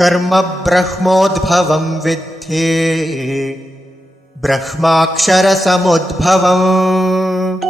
कर्म ब्रह्मोद्भवं विद्धि। ब्रह्माक्षरसमुद्भवम्।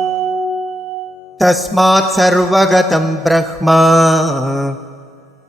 तस्मात् सर्वगतं ब्रह्म।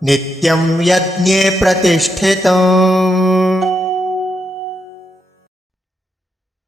नित्यं यज्ञे प्रतिष्ठितम्।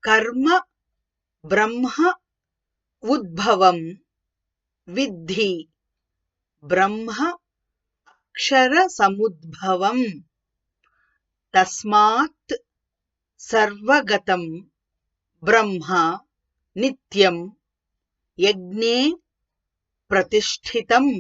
कर्म ब्रह्म उद्भवं विद्धि। ब्रह्म अक्षरसमुद्भवम्। तस्मात् सर्वगतं ब्रह्म नित्यं यज्ञे प्रतिष्ठितम्।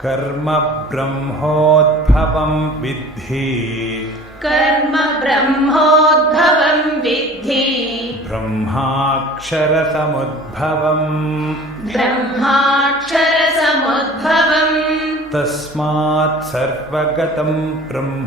कर्म ब्रह्मोद्भवं विद्धि। कर्म ब्रह्मोद्भवं विद्धि। ब्रह्माक्षरसमुद्भवम्। ब्रह्माक्षरसमुद्भवम् तस्मात् सर्वगतं ब्रह्म।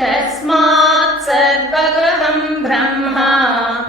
तस्मात् सर्वगृहं ब्रह्म।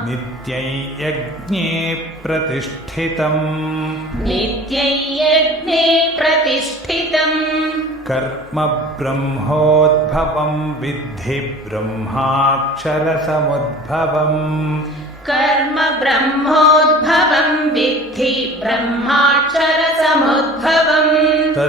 नित्यै यज्ञे प्रतिष्ठितम्। नित्यै यज्ञे प्रतिष्ठितम्। कर्म ब्रह्मोद्भवं विद्धि ब्रह्माक्षरसमुद्भवम्। कर्म ब्रह्मोद्भवं विद्धि ब्रह्माक्षरसमुद्भवम्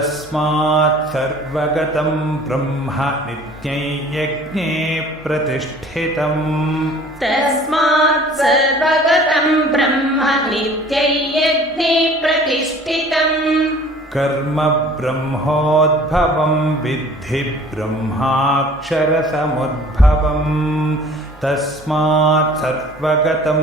तस्मात् सर्वगतं ब्रह्म नित्यै यज्ञे प्रतिष्ठितम्। तस्मात् सर्वगतं ब्रह्म नित्यै यज्ञे प्रतिष्ठितम्। कर्म ब्रह्मोद्भवं विद्धि ब्रह्माक्षरसमुद्भवम्। तस्मात् सर्वगतं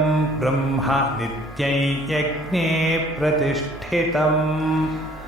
ब्रह्म नित्यै यज्ञे प्रतिष्ठितम्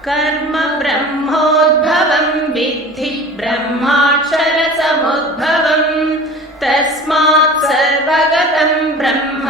कर्म ब्रह्मोद्भवं विद्धि ब्रह्माक्षरसमुद्भवम् तस्मात् सर्वगतं ब्रह्म